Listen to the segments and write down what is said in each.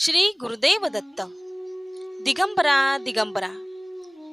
श्री गुरुदेव दत्त. दिगंबरा दिगंबरा.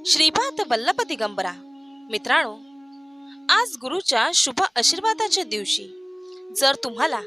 श्रीपाद वल्लभ दिगंबरा. मित्रांनो आज गुरुच्या शुभ आशीर्वादाच्या दिवशी जर तुम्हाला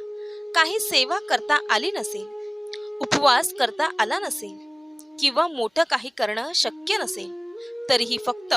काही सेवा करता आली नसेल उपवास करता आला नसेल किंवा मोठं काही करणं शक्य नसेल तरीही फक्त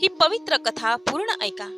ही पवित्र कथा पूर्ण ऐका.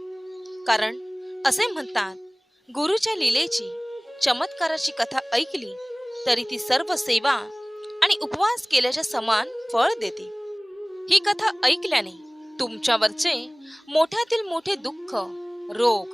कारण असे म्हणतात गुरुच्या लीलेची चमत्काराची कथा ऐकली तरी ती सर्व सेवा आणि उपवास केल्याच्या समान फळ देते. ही कथा ऐकल्याने तुमच्यावरचे मोठ्यातील मोठे दुःख रोग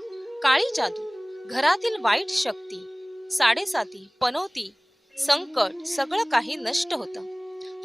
काळी जादू घरातील वाईट शक्ती साडेसाती पनोती संकट सगळं काही नष्ट होतं.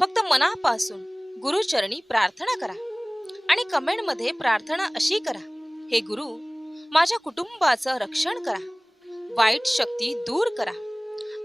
फक्त मनापासून गुरुचरणी प्रार्थना करा आणि कमेंटमध्ये प्रार्थना अशी करा हे गुरु माझ्या कुटुंबाचं रक्षण करा. वाईट शक्ती दूर करा.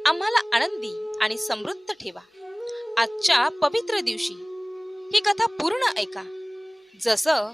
आम्हाला आनंदी आणि समृद्ध ठेवा. आजच्या पवित्र दिवशी ही कथा पूर्ण ऐका. जसं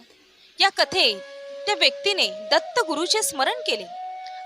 या कथेत त्या व्यक्तीने दत्त गुरुचे स्मरण केले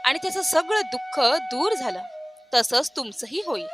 आणि त्याचं सगळं दुःख दूर झालं तसंच तुमचंही होईल.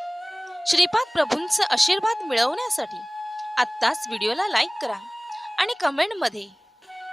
श्रीपाद प्रभूंचं आशीर्वाद मिळवण्यासाठी आत्ताच व्हिडिओला लाईक करा आणि कमेंटमध्ये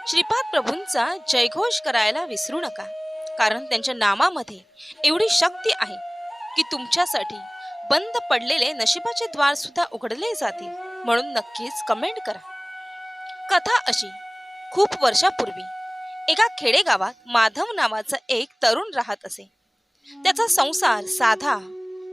श्रीपाद प्रभूंचा जयघोष करायला विसरू नका कारण त्यांच्या नामामध्ये एवढी शक्ती आहे. की तुमच्यासाठी बंद पडलेले नशिबाचे द्वार सुद्धा उघडले जातील. म्हणून नक्कीच कमेंट करा. कथा अशी खूप वर्षापूर्वी एका खेडेगावात माधव नावाचा एक तरुण राहत असे. त्याचा संसार साधा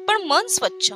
पण मन स्वच्छ.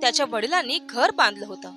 त्याच्या वडिलांनी घर बांधलं होतं.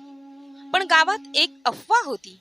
पण गावात एक अफवा होती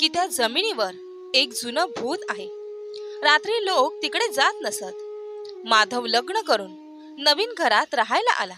की त्या जमिनीवर एक जुनं भूत आहे. रात्री लोक तिकडे जात नसत. माधव लग्न करून नवीन घरात राहायला आला.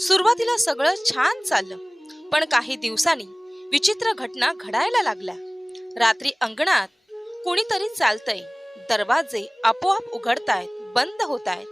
सुरुवातीला सगळं छान चाललं पण काही दिवसांनी विचित्र घटना घडायला लागल्या. रात्री अंगणात कुणीतरी चालतंय दरवाजे आपोआप उघडतायत बंद होत आहेत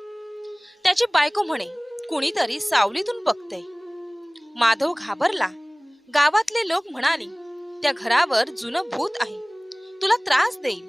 त्याची बायको म्हणे कुणीतरी सावलीतून बघतय. माधव घाबरला. गावातले लोक म्हणाले त्या घरावर जुनं भूत आहे. तुला त्रास देईल.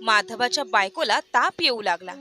माधवाच्या बायकोला ताप येऊ लागला.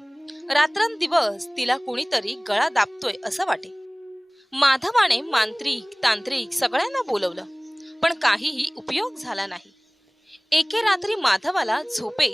रात्रंदिवस तिला कुणीतरी गळा दाबतोय असं वाटे. माधवाने मांत्रिक तांत्रिक सगळ्यांना बोलवलं पण काहीही उपयोग झाला नाही. एके रात्री माधवाला झोपे.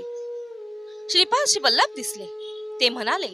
श्रीपाद शिवल्लभ दिसले. ते म्हणाले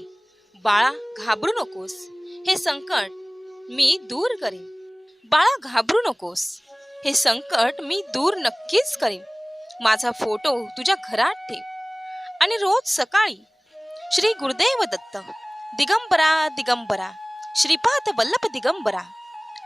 बाळा घाबरू नकोस. हे संकट मी दूर करीन. बाळा घाबरू नकोस. हे संकट मी दूर नक्कीच करीन. माझा फोटो तुझ्या घरात ठेव आणि रोज सकाळी श्री गुरुदेव दत्त. दिगंबरा दिगंबरा. श्रीपाद वल्लभ दिगंबरा.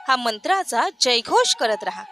हा मंत्राचा जयघोष करत राहा.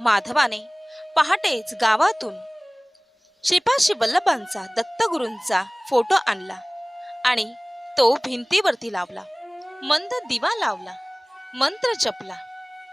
माधवाने पहाटेच गावातून श्रीपाशी वल्लभांचा दत्तगुरूंचा फोटो आणला आणि तो भिंतीवरती लावला. मंद दिवा लावला. मंत्र जपला.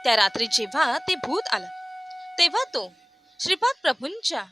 त्या रात्री जेव्हा ते भूत आलं तेव्हा तो श्रीपाद प्रभूंच्या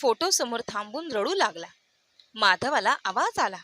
फोटो समोर थांबून रडू लागला. माधवाला आवाज आला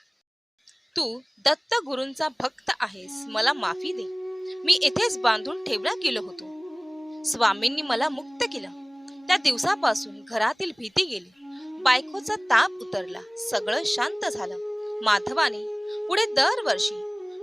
तू दत्त गुरूंचा भक्त आहेस मला माफी दे. मी इथेच बांधून ठेवला गेलो होतो. स्वामींनी मला मुक्त केलं. त्या दिवसापासून घरातील भीती गेली. बायकोचा ताप उतरला. सगळं शांत झालं. माधवाने पुढे दरवर्षी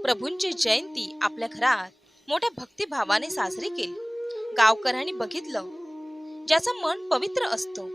प्रभूंची जयंती आपल्या घरात मोठ्या भक्तिभावाने साजरी केली. गावकऱ्यांनी बघितलं ज्याचं मन पवित्र असतो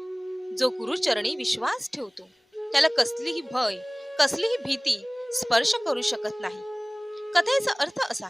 जो गुरुचरणी विश्वास ठेवतो. त्याला कसलीही भय कसलीही भीती स्पर्श करू शकत नाही. कथेचा अर्थ असा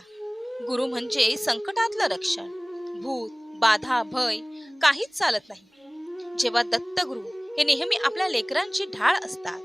गुरु म्हणजे संकटातलं रक्षण भूत बाधा भय काहीच चालत नाही. जेव्हा दत्तगुरु हे नेहमी आपल्या लेकरांची ढाळ असतात.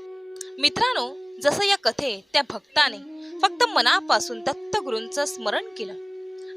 मित्रांनो जसं या कथेत त्या भक्ताने फक्त मनापासून दत्तगुरूंचं स्मरण केलं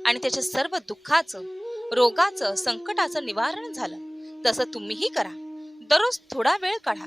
आणि त्याच्या सर्व दुःखाचं रोगाचं संकटाचं निवारण झालं तसं तुम्हीही करा. दररोज थोडा वेळ काढा.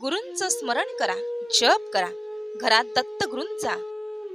गुरूंचं स्मरण करा जप करा. घरात दत्तगुरूंचा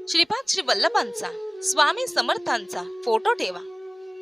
श्रीपाद श्री वल्लभांचा स्वामी समर्थांचा फोटो ठेवा.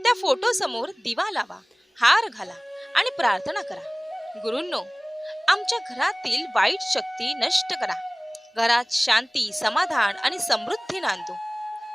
त्या फोटो समोर दिवा लावा हार घाला आणि प्रार्थना करा. गुरूंनो आमच्या घरातील वाईट शक्ती नष्ट करा. घरात शांती समाधान आणि समृद्धी नांदो.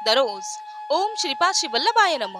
दररोज ओम श्रीपाद श्री वल्लभाय नम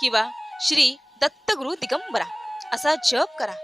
किंवा श्री दत्तगुरु दिगंबरा असा जप करा.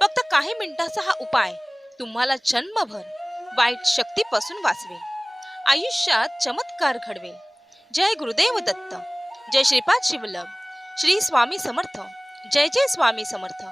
फक्त काही मिनिटाचा हा उपाय तुम्हाला जन्मभर वाईट शक्तीपासून वाचवेल आयुष्यात चमत्कार घडवेल जय गुरुदेव दत्त. जय श्रीपाद शिवल्लभ श्री स्वामी समर्थ. जय जय स्वामी समर्थ.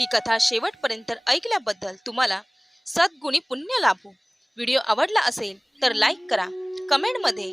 ही कथा शेवटपर्यंत ऐकल्याबद्दल तुम्हाला सद्गुणी पुण्य लाभू. व्हिडिओ आवडला असेल तर लाईक करा. कमेंटमध्ये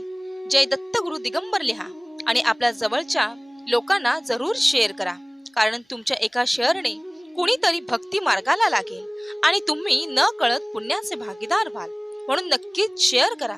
जय दत्तगुरु दिगंबर लिहा आणि आपल्या जवळच्या लोकांना जरूर शेअर करा. कारण तुमच्या एका शेअरने कुणीतरी भक्ती मार्गाला लागेल आणि तुम्ही न कळत पुण्याचे भागीदार व्हाल. म्हणून नक्कीच शेअर करा.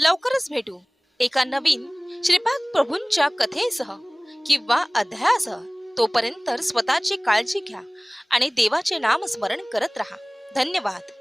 लवकरच भेटू. एका नवीन श्रीपाद प्रभूंच्या कथेसह किंवा अध्यायासह तोपर्यंत स्वतःची काळजी घ्या आणि देवाचे नामस्मरण करत राहा. धन्यवाद.